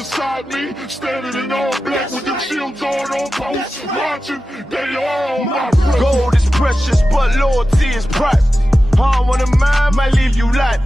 beside me, standing in all black with them shields on on post, watching. They all my brothers. Gold is precious, but loyalty is price. Harm on a man might leave you life.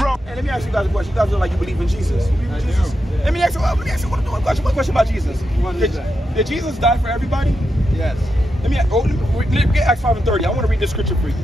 Wrong. Hey, let me ask you guys a question. You guys look like you believe in Jesus. You believe in Jesus? Let me ask you. Uh, let me ask you one, one question. One question about Jesus. What is did, that? did Jesus die for everybody? Yes. Let me. Oh, let me get Acts five and thirty. I want to read this scripture for you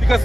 because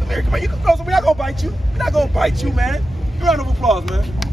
come here, come here. You can go. So we're not gonna bite you. We're not gonna bite you, man. Round of applause, man.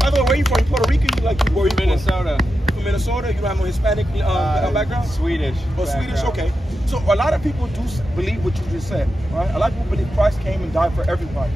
By the way, where you from? Puerto Rican? You like you? Where you from? Minnesota. From Minnesota. You don't have no Hispanic uh, Uh, background. Swedish. Oh, Swedish, okay. So a lot of people do believe what you just said, right? A lot of people believe Christ came and died for everybody.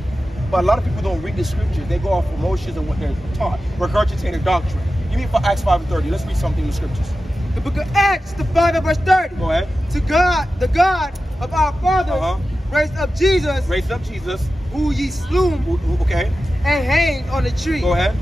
But a lot of people don't read the scriptures. They go off emotions and what they're taught, regurgitated doctrine. Give me for Acts 5 and 30. Let's read something in the scriptures. The book of Acts, the 5 and verse 30. Go ahead. To God, the God of our fathers, Uh-huh. raised up Jesus, Raised up Jesus. Who ye slew Who- who- Okay. and hanged on the tree. Go ahead.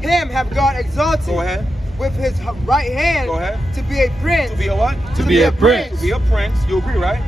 Him have God exalted Go ahead. with his right hand Go ahead. to be a prince To be a what? To be a prince. To be a prince. You agree, right?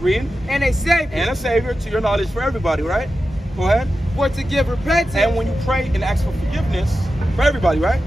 Read. and a savior And a savior to your knowledge for everybody, right? Go ahead. for to give repentance, And when you pray and ask for forgiveness for everybody, right?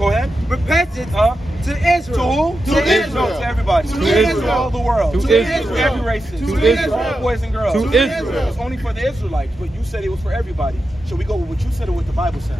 Go ahead. repentance Uh, to Israel. To Israel. who? To Israel. Israel. To everybody. To Israel. Israel. all the world. To To Israel. Every race. To To Israel. All boys and girls. To To Israel. It's only for the Israelites, but you said it was for everybody. Should we go with what you said or what the Bible said?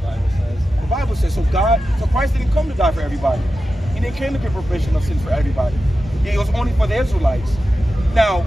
The Bible says. The Bible says so. God, so Christ didn't come to die for everybody. He didn't come to give remission of sin for everybody. It was only for the Israelites. Now,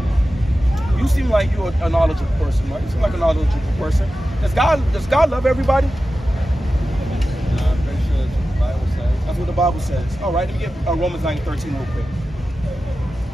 you seem like you're a knowledgeable person, right? You seem like a knowledgeable person. Does God does God love everybody? No, I'm pretty sure that's what the Bible says. That's what the Bible says. All right, let me get uh, Romans 9 13 real quick.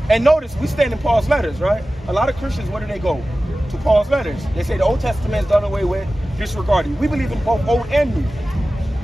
And notice, we stand in Paul's letters, right? A lot of Christians, where do they go? To Paul's letters. They say the Old Testament is done away with, disregarded. We believe in both Old and New.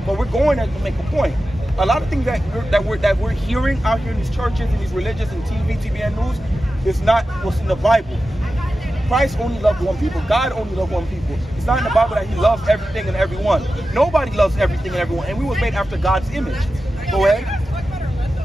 But we're going there to make a point. A lot of things that we're, that we're, that we're hearing out here in these churches, in these religious and TV, TBN news, is not what's in the Bible. Christ only loved one people. God only loved one people. It's not in the Bible that He loves everything and everyone. Nobody loves everything and everyone, and we were made after God's image. Go ahead.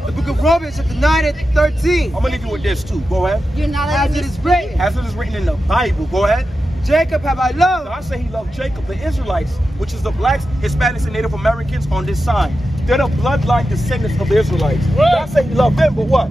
The book of Romans, chapter 9 and 13. I'm gonna leave you with this too. Go ahead. You're not As letting it me is written, As it is written in the Bible. Go ahead. Jacob have I loved, God say He loved Jacob, the Israelites, which is the blacks, Hispanics, and Native Americans on this side. They're the bloodline descendants of the Israelites. God say He loved them, but what?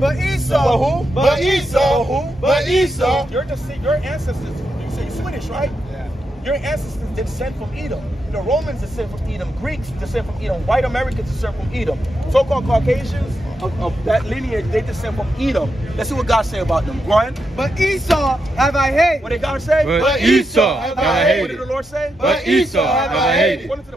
But Esau, But who? but Esau, But who? but Esau, Your your ancestors. You say you're Swedish, right? Yeah. Your ancestors descend from Edom. The Romans descend from Edom. Greeks descend from Edom. White Americans descend from Edom. So-called Caucasians of, of that lineage, they descend from Edom. Let's see what God say about them. Brian, but Esau have I hated. what did God say? But Esau have I hate? What did the Lord say? But Esau have I hated. According to the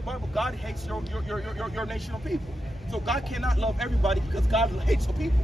Bible, God hates your your, your, your, your, your nation of people. So God cannot love everybody because God hates the people.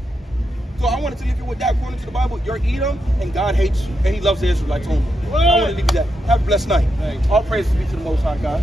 So I wanted to leave you with that. According to the Bible, you're Edom, and God hates you, and He loves the Israelites only. I want to leave you that. Have a blessed night. Thanks. All praises be to the Most High God.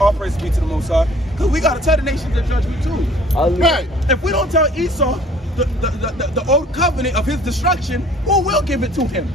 All praises be to the Most High. Because we got to tell the nations their judgment too. Right. If we don't tell Esau the, the, the, the, the old covenant of his destruction, who will give it to him?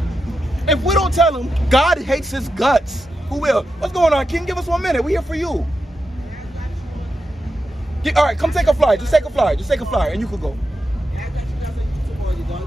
If we don't tell him God hates his guts, who will? What's going on, King? Give us one minute. We here for you. Get, all right, come take a flyer. Just take a flyer. Just take a flyer, and you could go.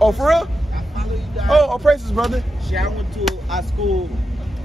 Oh, for real? Oh, all praises, brother. Shit, I went to a school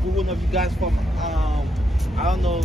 with one of you guys from um I don't know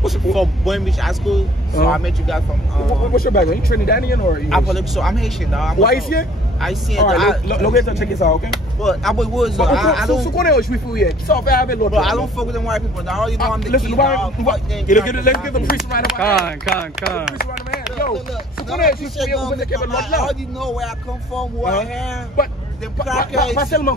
What's your, from Boynton Beach High School. So Uh-huh. I met you guys from what- um what's your background? You Trinidadian or you? I believe so. I'm Haitian, dog. I'm Why also- Haitian? Haitian. All right, dog. lo, lo, lo check this out, okay? But I boy was. But, uh, I, I so, don't. so, quando é hoje, Wifu, yeah? Só vai haver But I don't fuck with them white people. Dog. All you know, uh, I'm the Listen, king. why, dog. why, Fuck them get, get, crackers, let's give the priest a round of applause. Khan, Khan, Khan. Priest a round of Yo, look, look. so None quando é of hoje, this Wifu, shit yeah, gonna você quer ver make lot my- lá? All you know where I come from, who I am. But, Them pa- pa- crackers. pa seulement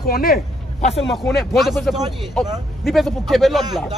konen, pa seulement bon I se pese pou, studied, oh, bro. li kebe lot I'm la.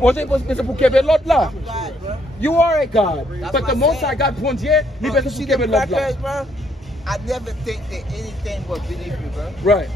Bon se pese pou kebe lot la. I'm glad, bro. You are a God, That's but the most I got, God, bon Dieu, li Bro, you pese see pou them kebe lot la. crackers, bro? I never think that anything was beneath me, bro. Right.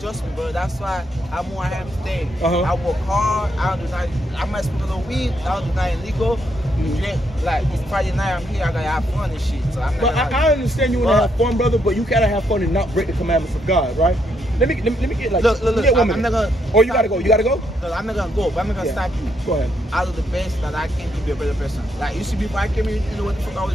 Trust me, bro. That's why I'm who I am today. Uh-huh. I work hard. I don't. I might smoke a little weed. I do nothing illegal. Mm-hmm. Like, it's Friday night. I'm here. I gotta have fun and shit. So I'm But I, I understand you want to But- have fun, brother, but you gotta have fun and not break the commandments of God, right? Let me, let me, let me get like, Look, look, look. get one I'm, minute. not gonna. Or you gotta go, you gotta go? I'm not gonna go, but I'm not gonna Yeah. stop you. Go ahead. I do the best that I can to be a better person. Like, you see, before I came here, you know what the fuck I was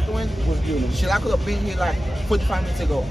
doing? What's you doing? Shit, I could have been here like 45 minutes ago.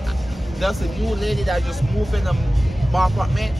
There's a new lady that just moved in the apartment,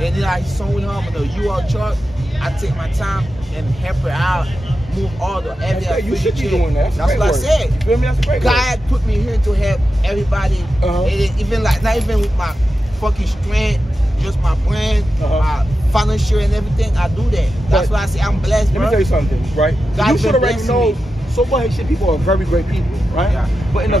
and then I saw with her on the U-Haul truck. I take my time and help her out, move all the every That's. You should be doing that. That's, That's what I said. You feel me? That's great. work. God put me here to help everybody. Uh-huh. And even like not even with my fucking strength, just my brain, Uh-huh. my financial and everything. I do that. That's But- why I say I'm blessed, Let me tell you something, right? God you should already know me. so-called Haitian people are very great people, right? Yeah. But in the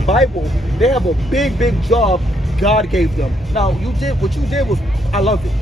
Bible, they have a big, big job God gave them. Now, you did what you did was, I love it.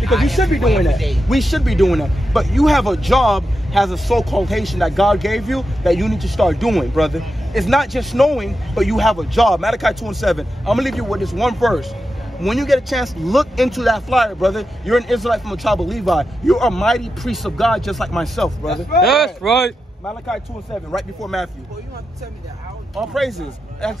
Because I you should be doing that. every day. We should be doing that. But you have a job, has a so-called Haitian that God gave you that you need to start doing, brother. It's not just knowing, but you have a job. Malachi 2 and 7. I'm gonna leave you with this one verse. When you get a chance, look into that flyer, brother. You're an Israelite from the tribe of Levi. You're a mighty priest of God, just like myself, brother. That's right. Malachi 2 and 7, right before Matthew. Boy, you want to tell me that? All praises. That's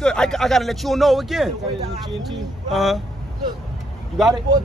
good. I, I gotta let you know again. Uh huh. Look, You got it? People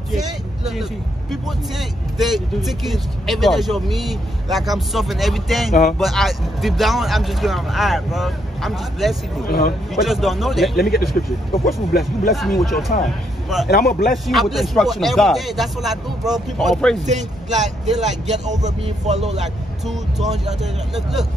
look, look, people think they taking evidence of me like I'm suffering everything, Uh-huh. but I deep down I'm just going, alright, bro. I'm just blessing you. Uh-huh. You But just don't know that. Let, let me get the scripture. Of course, we bless you. blessing me with your time, Bro. and I'm gonna bless you I with the instruction of God. day. That's what I do, bro. People All praises. think like they like get over me for a little like two, two hundred. Look, look.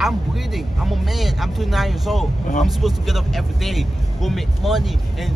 I'm breathing. I'm a man. I'm 29 years old. Uh-huh. I'm supposed to get up every day, go make money, and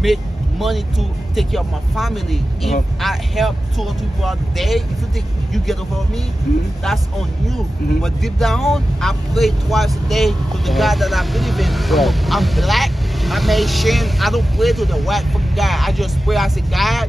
make money to take care of my family. If Uh-huh. I help two or three people a day, if you think you get over me, Mhm. that's on you. Mhm. But deep down, I pray twice a day to the Uh-huh. God that I believe in. I'm, Right. I'm black. I'm Asian. I don't pray to the white fucking guy. I just pray. I say, God,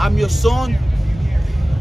I'm your son.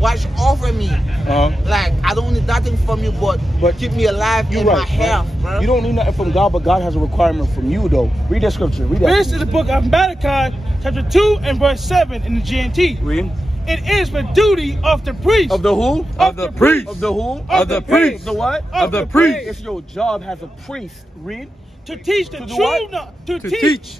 Watch over me. Uh huh. Like I don't need nothing from you, but, But keep me alive You're in right. my health, right? bro. You don't need nothing from God, but God has a requirement from you, though. Read that scripture. Read that. This is the book of Malachi, chapter 2 and verse 7 in the GNT. Read. It is the duty of the priest. Of the who? Of the priest. Of the who? Of the priest. The what? Of Of the the priest. It's your job as a priest. Read. to teach the To true what? no- to, To teach, teach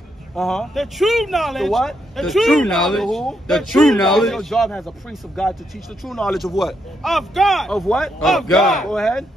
Uh huh. the true knowledge. The what? The, The true, true knowledge. knowledge. The The true Your knowledge job as a priest of God to teach the true knowledge of what? of God. Of what? of God. Go ahead.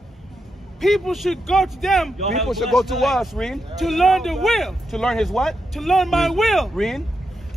People should go to them People should go to us, read, to learn the will, to learn his what? to learn my will, Read.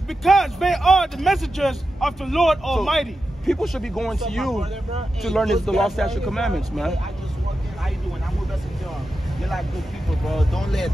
because they are the messengers of the Lord Almighty. People should be going to So, my you brother, to hey, learn his, the guys law, right statute, here, bro, commandments, man. hey, I just walked in. How you doing? I'm with Messenger. You're like good people, bro. Don't let.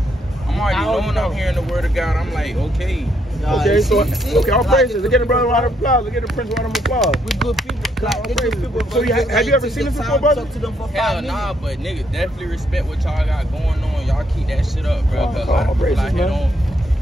I'm already I already knowing know. I'm hearing the word of God. I'm like, okay. Okay, so see- see? okay, all praises. it's Look at the brother people, round of bro. applause. Look at the prince round of applause. We good people. Like, they good people. So you have you ever seen this before, brother? Talk to them for Hell five nah, but nigga, definitely respect what y'all got going on. Y'all keep that shit up, bro. Oh, 'cause a all lot of people praises, out here man.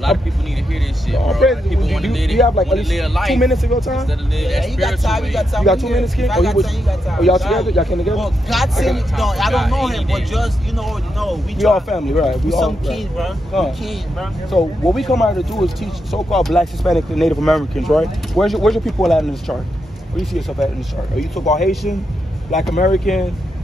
Don't. A lot of people need to hear this shit, bro. All A lot of people want to you, live do you have like at least two minutes of your time? instead of live Yeah, you got time. You got time. You got two here. minutes, kid? If I Oh, you got was- time, you got time. Oh, y'all Sorry. together? Y'all came together? Well, God sent me. No, I don't know him, but just you know, you know, we We all try- family, right? We We all. some right. kids, bro. Huh. We kids, bro. So what we come out to do is teach so-called blacks, Hispanics, and Native Americans, right? Where's your Where's your people at in this chart? Where do you see yourself at in this chart? Are you so-called Haitian, Black American,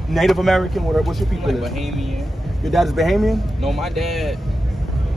Native American? What, what's your people? Like? Bahamian. Your dad is Bahamian. No, my dad.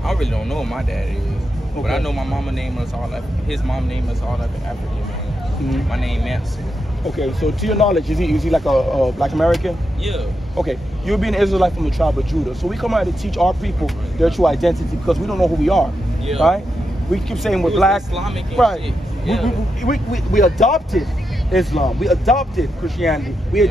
I really don't know what my dad is, but I know my mama name is all. Af- His mom name is all Af- African man. Mhm. My name Manson. Okay, so to your knowledge, is he is he like a, a Black American? Yeah. Okay, you're being an Israelite from the tribe of Judah. So we come out to teach our people their true identity because we don't know who we are. Yeah. Right? We keep saying we're black. Islamic right. shit. We, we, we, we, we adopted Islam. We adopted Christianity. We Yeah.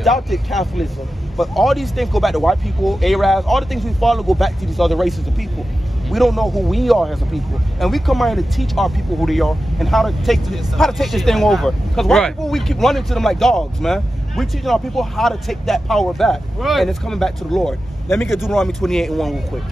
adopted Catholicism. But all these things go back to white people, Arabs, all the things we follow go back to these other races of people. We don't know who we are as a people, and we come out here to teach our people who they are and how to take how to take this thing over. Because white Right. people, we keep running to them like dogs, man. We're teaching our people how to take that power back, Right. and it's coming back to the Lord. Let me get Deuteronomy 28 and 1 real quick.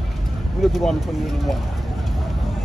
We get Deuteronomy 28 and 1.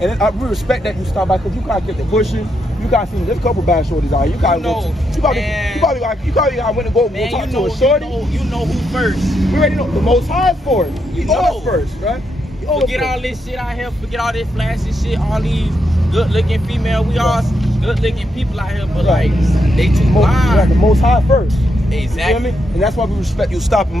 And then I we respect that you stop by because you guys kept it pushing. You guys seen there's a couple bad shorties out here. You guys You know, to, you probably man. you probably got you probably got went to go, Man, go talk you to know, a shorty. you know, you know who first. We already know the most high for it. You know. first, right? He always Forget all this shit out here. Forget all this flashy shit. All these good looking female. We all good looking people out here, but Right. like they too Most, yeah, the most high first. You feel Exactly. me? And that's why we respect you stopping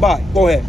by. Go ahead.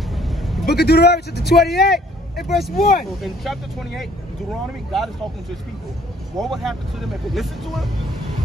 The book of Deuteronomy, chapter 28, and verse 1. So in chapter 28, Deuteronomy, God is talking to his people. What would happen to them if they listen to him?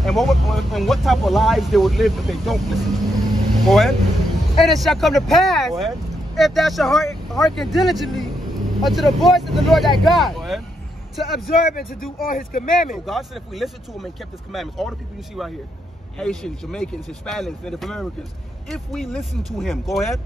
And what would, and what type of lives they would live if they don't listen to him? Go ahead. And it shall come to pass, Go ahead. if thou shalt hearken, hearken diligently unto the voice of the Lord thy Go God, to observe and to do all his So commandments. God said if we listen to him and kept his commandments, all the people you see right here, Haitians, Jamaicans, Hispanics, Native Americans, if we listen to him, go ahead.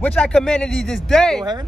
which I commanded thee this Go day, ahead.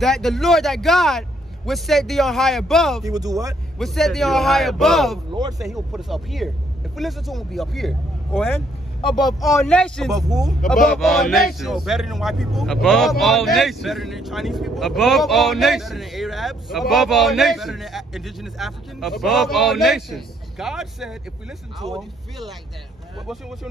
that the Lord thy God will set thee on high above, He will do what? will set thee on high above, Lord said He will put us up here. If we listen to Him, we'll be up here. Go ahead. Above all nations, Above who? above all So nations, better than white people. Above all nations. Better than Chinese people. Above all nations. Better than Arabs. Above all nations. Better than indigenous Africans. Above all nations. God said if we listen I to would Him. feel like that, What- man. What's your, what's your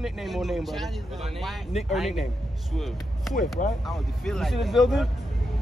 nickname or name, brother? Chinese man, white. Nick or nickname? Swift. Swift, right? I would feel You like see this that. building?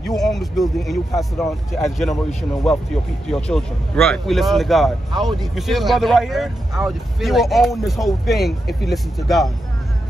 You own this building and you'll pass it on to, as generational wealth to your to your children. Right. If we listen to God. I would You feel see this like brother that, right man. here? I would feel You like will that. own this whole thing if you listen to God.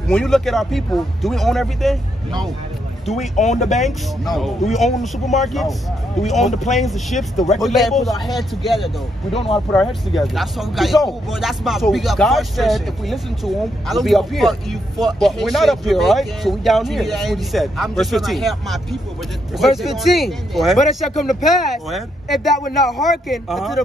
When you look at our people, do we own everything? No. Do we own the banks? No. Do we own the supermarkets? No. Do we own the planes, the ships, the record But we gotta labels? put our head together though. We don't know how to put our heads together. That's what we We gotta don't. do, bro. That's my So bigger God said if we listen to him, I we'll don't be give up a here. you But we're not up here, right? So we down here. That's what he said. I'm Verse 15. to help my people, but just verse 15. Go ahead. But it shall come to pass, Go ahead. if that wilt not hearken Uh-huh. unto the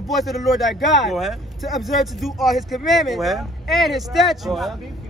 voice of the Lord thy God, Go ahead. To observe to do all his commandments and his statutes,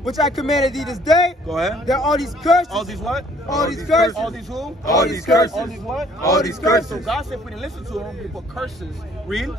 which I commanded thee this day, Go ahead. that all these curses, All these what? all these curses, All these who? All these curses. All these what? All these curses. So God said if we didn't listen to him, we put curses. Read.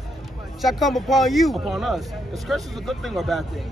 shall come upon you. upon us. Is curse is a good thing or a bad thing?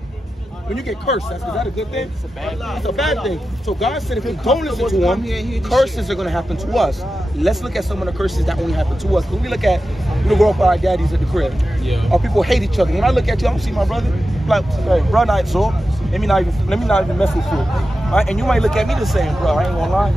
When you get cursed, that's, is that a good thing? It's a bad thing. It's a bad thing. So God said if we don't listen to Come here and hear him, curses are going to happen to us. Let's look at some of the curses that only happen to us. When we look at, we don't grow up with our daddies at the crib. Yeah. Our people hate each other. When I look at you, I don't see my brother. Like, hey, bro, not so. Let me not even, let me not even mess with you. Right? And you might look at me the same, bro. I ain't gonna lie.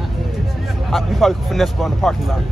I, we probably could finesse bro in the parking lot.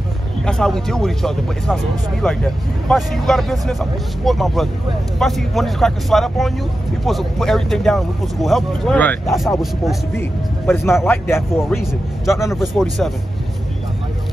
That's how we deal with each other, but it's not supposed to be like that. If I see you got a business, I'm supposed to support my brother. If I see one of these crackers slide up on you, we're supposed to put everything down and we're supposed to go help you. Right. That's how it's supposed to be. But it's not like that for a reason. Drop down to verse 47.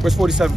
Verse 47.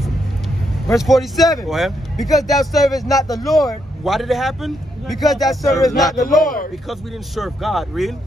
Verse 47. Go ahead. Because thou servest not the Lord, Why did it happen? because thou servest not the Lord, Because we didn't serve God. Read.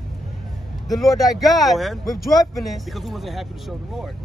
the Lord thy Go God, ahead. with joyfulness, Because we wasn't happy to serve the Lord.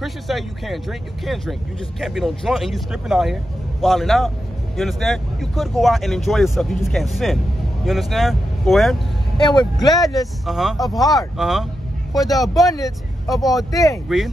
Christians say you can't drink, you can drink. You just can't be no drunk and you stripping out here, wilding out. You understand? You could go out and enjoy yourself. You just can't sin. You understand? Go ahead. and with gladness Uh-huh. of heart, Uh huh. for the abundance of all things. Read.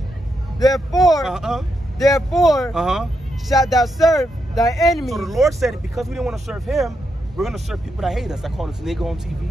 Therefore, Uh huh. therefore Uh huh. shalt thou serve thy enemy. So the Lord said it because we didn't want to serve Him, we're gonna serve people that hate us, that call us nigga on TV,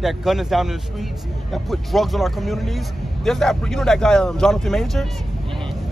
that gun us down in the streets, that put drugs in our communities. There's that, you know that guy um, Jonathan Majors?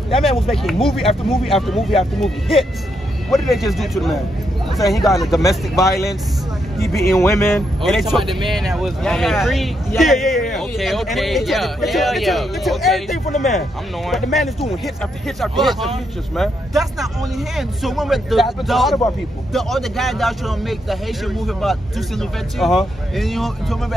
That man was making movie after movie after movie after movie hits. What did they just do to the man? Saying he got into domestic violence, he beating women, Oh, and they you took the man that was Yeah, on yeah. the Creed? yeah, yeah, yeah, yeah. Okay, And- and okay, they took- yeah, they took- hell they took- yeah. They took Okay. everything from the man. I'm knowing. But the man is doing hits after hits after hits Uh-huh. and features, man. That's not only him. So when we the That happens to a of our people. the other guy that was trying to make the Haitian movie about Toussaint Louverture, Uh-huh. and you, know, you remember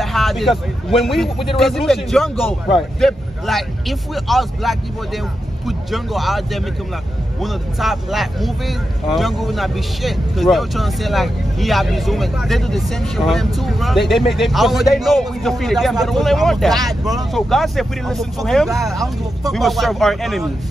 how they, Because when we, we did a because in the jungle, Right. They, like if we ask black people, then put jungle out there, make him like one of the top black movies. Uh-huh. Jungle would not be shit because Right. they were trying to say like he had his own. They do the same shit Uh-huh. with them too, bro. They, they make they, because they know we defeated That's them. They I don't told want that. God. So God said if we didn't I'm listen to him, God. I don't give a fuck we would serve our enemies.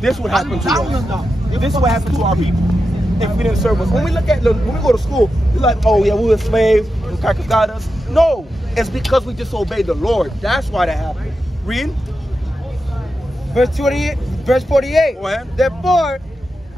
This would happen to us. This would happen to our people if we didn't serve us. When we look at the, when we go to school, we're like, oh yeah, we were slaves. Crackers got us. No, it's because we disobeyed the Lord. That's why that happened. Read. Verse 28, verse 48. Go ahead. Therefore,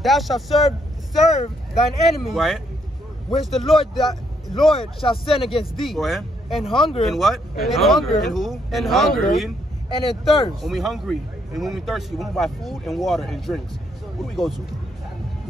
thou shalt serve serve thine enemy, Right. which the Lord the Lord shall send against thee. Go ahead. And hunger. And what? And hunger. In who? And In hunger. hunger. And in thirst. When we hungry and when we thirsty, when we buy food and water and drinks, where do we go to?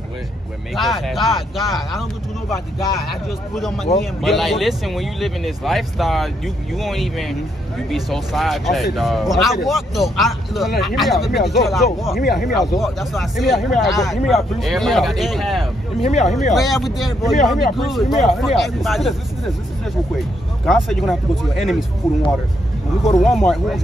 What, what make us God. God, God. I don't go to nobody. God, I just put on my Well, knee and But like, listen, when you live in this lifestyle, you you won't even you be so I'll sidetracked, dog. But I'll I say this. walk though. I look. No, no, hear me I out, never hear me out, to Zo, jail. I Zo, walk. hear me out, hear me out, I Zo. walk. That's what I said. Hear me out, hear me out, God, hear me out, bro. Hear me Everybody out. got their path. Hear me, hear me out, hear me out. Pray every day, bro. Hear me out, hear me out, be Hear me out, hear me out. Listen to this, listen to this, listen to this real quick. God said you're gonna have to go to your enemies for food and water. When we go to Walmart, who owns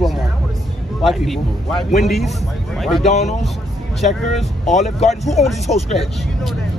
Walmart? White people. people. Wendy's, McDonald's, Checkers, Olive Gardens. Who owns this whole stretch?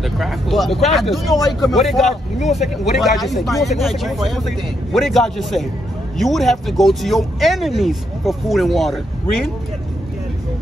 The crackers. But The crackers. I do know where you coming what did. God? Give me one second. What did God just say? Give me one second. One energy second. for One second. One second. What did God just say? You would have to go to your enemies for food and water. Read.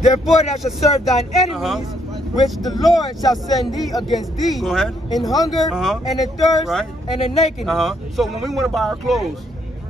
Therefore thou shalt serve thine enemies, Uh-huh. which the Lord shall send thee against thee Go ahead. in hunger Uh-huh. and in thirst Right. and in nakedness. Uh huh. So when we want to buy our clothes,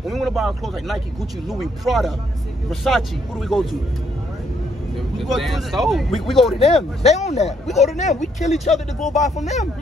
when we want to buy our clothes like Nike, Gucci, Louis, Prada, Versace, who do we go to? We go, damn to soul. we, we go to them. They own that. We go to them. We kill each other to go buy from them.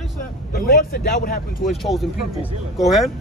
The Lord said that would happen to his chosen people. Go ahead.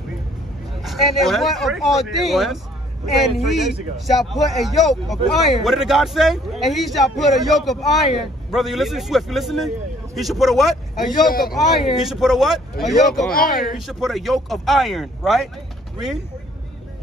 And Go in ahead. one of all things, and he shall put a yoke of iron. What did the God say? And he shall put a yoke of iron, Brother, you listening? Swift, you listening? He should put a what? a yoke of iron. He should put a what? a yoke of iron. He should put a yoke of iron, right? Read.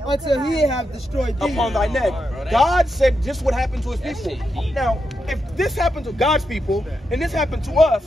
Until he have destroyed thee. upon thy neck. God said this would happen to his people. Now, if this happened to God's people and this happened to us,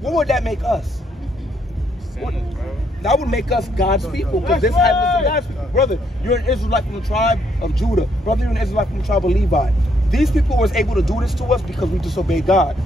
what would that make us? What- that would make us God's people because this happens to God's people. Brother, you're an Israelite from the tribe of Judah. Brother, you're an Israelite from the tribe of Levi. These people was able to do this to us because we disobeyed God.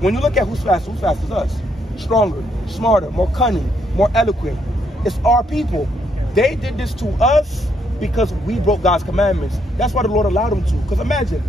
When you look at who's fast, who's fast is us. Stronger, smarter, more cunning, more eloquent. It's our people. They did this to us because we broke God's commandments. That's why the Lord allowed them to. Because imagine,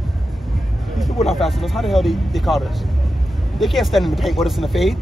these people are not than us. How the hell they, they caught us? They can't stand in the paint with us in the fade.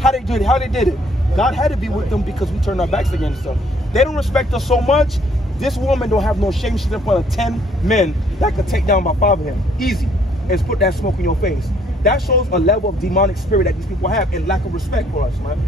How they did it? How they did it? God had to be with them because we turned our backs against them. They don't respect us so much. This woman don't have no shame. She's in front of 10 men that could take down my father him. Easy. And put that smoke in your face. That shows a level of demonic spirit that these people have and lack of respect for us, man.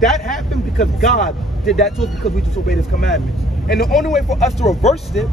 That happened because God did that to us because we disobeyed his commandments. And the only way for us to reverse it,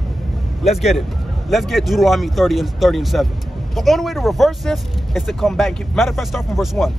let's get it. Let's get Deuteronomy 30 and 30 and 7. The only way to reverse this is to come back keep matter of fact, start from verse 1.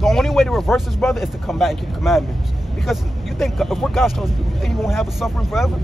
The only way to reverse this, brother, is to come back and keep the commandments. Because you think if we're God's chosen you think you're gonna have us suffering forever?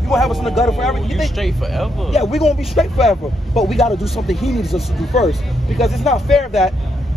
You gonna have us in the gutter forever? You You think straight forever. yeah, we're gonna be straight forever. But we gotta do something he needs us to do first. Because it's not fair that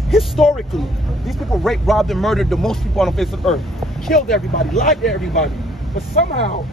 historically, these people raped, robbed, and murdered the most people on the face of the earth. Killed everybody, lied to everybody. But somehow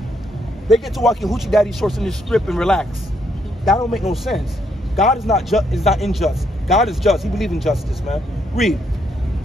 they get to walk in hoochie daddy shorts in the strip and relax. That don't make no sense. God is not just is not unjust. God is just. He believes in justice, man. Read.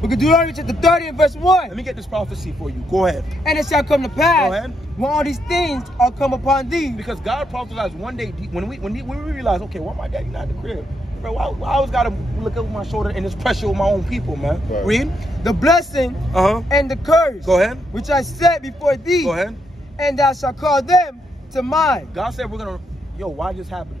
We can do Deuteronomy chapter 30 and verse 1. Let me get this prophecy for you. Go ahead. And it shall come to pass Go ahead. when all these things are come upon thee. Because God prophesied one day when we when, he, when we realize, okay, why my daddy not in the crib? Bro, why, why I always gotta look over my shoulder and this pressure with my own people, man. Right. Read. The blessing Uh huh. and the curse Go ahead. which I set before thee, Go ahead. And thou shalt call them to mind. God said we're gonna. Yo, why this happened?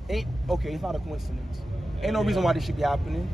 Ain't okay. It's not a coincidence. Ain't no reason why this should be happening.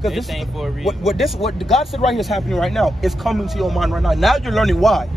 Because this ain't is for a reason. what, what this what God said right here is happening right now. It's coming to your mind right now. Now you're learning why.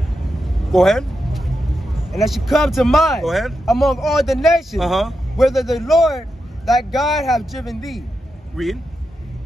Go ahead. And that should come to mind Go ahead. among all the nations, Uh huh. whether the Lord that God have driven thee, Read.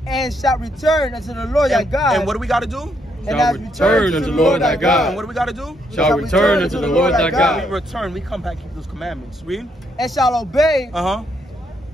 and shall return unto the Lord thy God, and what do we gotta do? And Shall hast return unto the Lord thy God. And God. what do we gotta do? Shall return unto the Lord thy God. We return. We come back keep those commandments. Read. and shall obey Uh huh.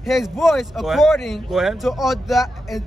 his voice Go ahead. according Go ahead. to all that and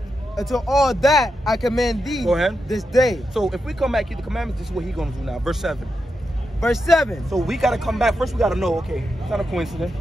to all that I command thee Go ahead. this day. So if we come back keep the commandments, this is what he's gonna do now. Verse seven. Verse 7. So we gotta come back. First, we gotta know, okay, it's not a coincidence.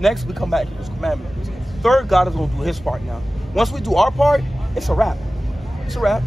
Next, we come back to his commandments. Third, God is gonna do his part now. Once we do our part, it's a wrap. It's a wrap.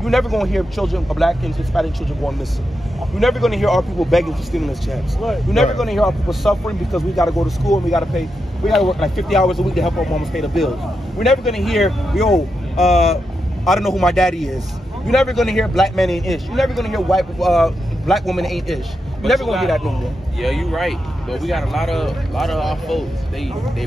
You're never gonna hear children, or black and Hispanic children going missing. You're never gonna hear our people begging for stimulus checks. Right. You're never Right. gonna hear our people suffering because we gotta go to school and we gotta pay. We gotta work like 50 hours a week to help our moms pay the bills. We're never gonna hear, yo, uh, I don't know who my daddy is. You're never gonna hear black man ain't ish. You're never gonna hear white uh, black woman ain't ish. You're But never you gonna hear that no more. Yeah, you're right. But we got a lot of lot of our folks. They they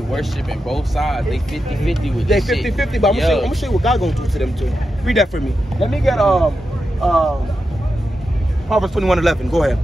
worshiping both sides. They 50-50 with They this 50 shit. 50, but I'm gonna, show you, I'm gonna show you what God gonna do to them too. Read that for me. Let me get um um Proverbs 21 11. Go ahead.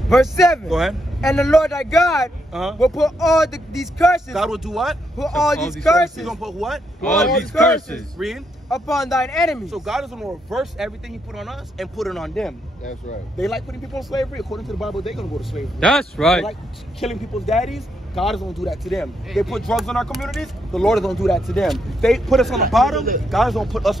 Verse 7. Go ahead. And the Lord thy God Uh-huh. will put all the, these curses, God will do what? put all, these, curses. He's gonna put what? All these curses. Read. Upon thine enemies. So God is gonna reverse everything He put on us and put it on them. That's right. They like putting people in slavery. According to the Bible, they're gonna go to slavery. That's They right. like killing people's daddies. God is gonna do that to them. They put drugs in our communities. The Lord is gonna do that to them. They put us on the bottom. God is gonna put us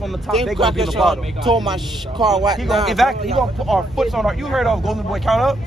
on the top. They're gonna be on the bottom. told my car right He gonna exactly. He gonna put our foots on our. You heard of Golden Boy count up?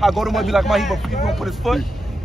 How Golden Boy be like, my he gonna, he gonna put his foot.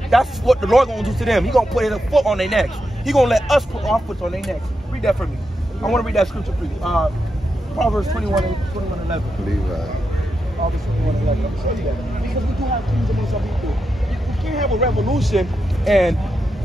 That's what the Lord gonna do to them. He gonna put his foot on their necks. He gonna let us put our foot on their necks. Read that for me. I want to read that scripture for you. Uh, Proverbs 21 and 21 and 11. Levi. Proverbs 21 and 11. I'll show you that. Because we do have kings amongst our people. We can't have a revolution and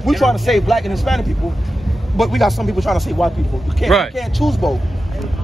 we're trying to save black and Hispanic people, but we got some people trying to save white people. You can't, Right. you can't choose both.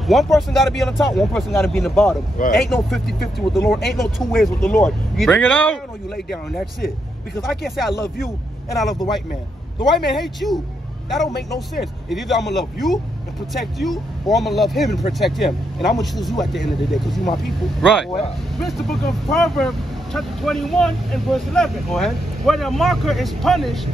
One person got to be on the top, one person got to be in the bottom. Right. Ain't no 50-50 with the Lord. Ain't no two ways with the Lord. You Bring it lay out. down Or you lay down, and that's it. Because I can't say I love you and I love the white man. The white man hates you. that don't make no sense. It's either I'm gonna love you and protect you, or I'm gonna love him and protect him. And I'm gonna choose you at the end of the day because you my people. Right. Go ahead. This the book of Proverbs, chapter 21 and verse 11. Go ahead. Where the marker is punished,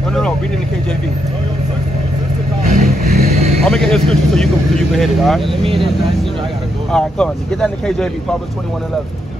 No, no, no. Read it in the KJV. I'm gonna get his scripture so you can so you can hit it. All right. Let me in it. I gotta go. All right, come on. Get that in the KJV. Proverbs 21 11.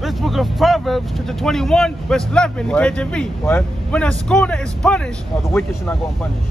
This book of Proverbs, chapter 21, verse 11, in the What? KJV. Go ahead. When a schooner is punished, No, the wicked should not go unpunished.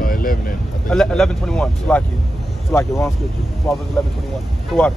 Uh, 11 and I think. Ele- 11 21. It's like it. It's like it. Wrong scripture. Proverbs 11 21. To what?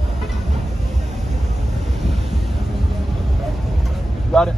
Got it?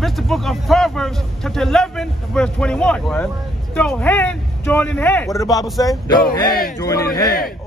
this the book of Proverbs, chapter 11, verse 21. Go ahead. Though hand join in hand. What did the Bible say? Though hand join in hand.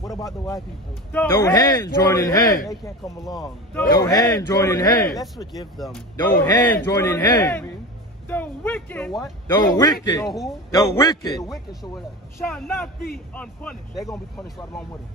What about the white people? Though hand join in They hand. can't come along. Though hand join in hand. Let's forgive them. Though hand join in hand. The The wicked what? The wicked. The who? The wicked. The wicked. So what? shall not be unpunished. They're gonna be punished right along with them.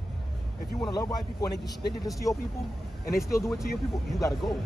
If you want to love white people and they just they did this to your people and they still do it to your people, you gotta go.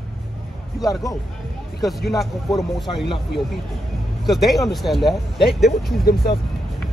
You gotta go because you're not for the most high. You're not for your people because they understand that. They they would choose themselves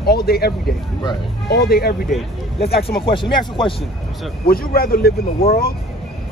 all day, every day. Right. All day, every day. Let's ask them a question. Let me ask you a question. Would you rather live in the world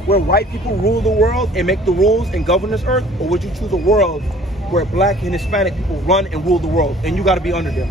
where white people rule the world and make the rules and govern this earth, or would you choose a world where black and Hispanic people run and rule the world and you got to be under them?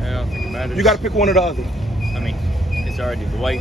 I don't think it matters. You got to pick one or the other. I mean, it's already the white.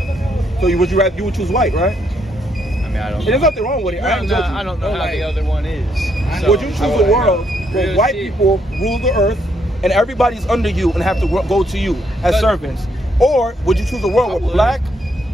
So you would you rather you would choose white, right? I mean, I don't. And there's nothing wrong with it. I, I know. I don't know how Like, the other one is. So, Would you choose a world Real white shit. people rule the earth and everybody's under you and have to go to you as But- servants? Or would you choose a world where black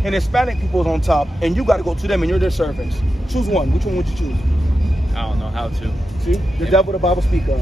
and Hispanic people is on top and you got to go to them and you're their servants? Choose one. Which one would you choose? I don't know how to. See, the devil the Bible speak of.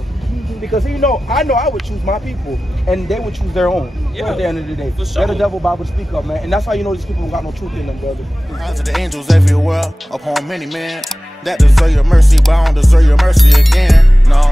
Because you know, I know I would choose my people, and they would choose their own. Yeah, at the end of the day, for they're the devil Bible speak of, man, and that's how you know these people got no truth in them, brother. Unto the angels everywhere, upon many men that deserve your mercy, but I don't deserve your mercy again. No,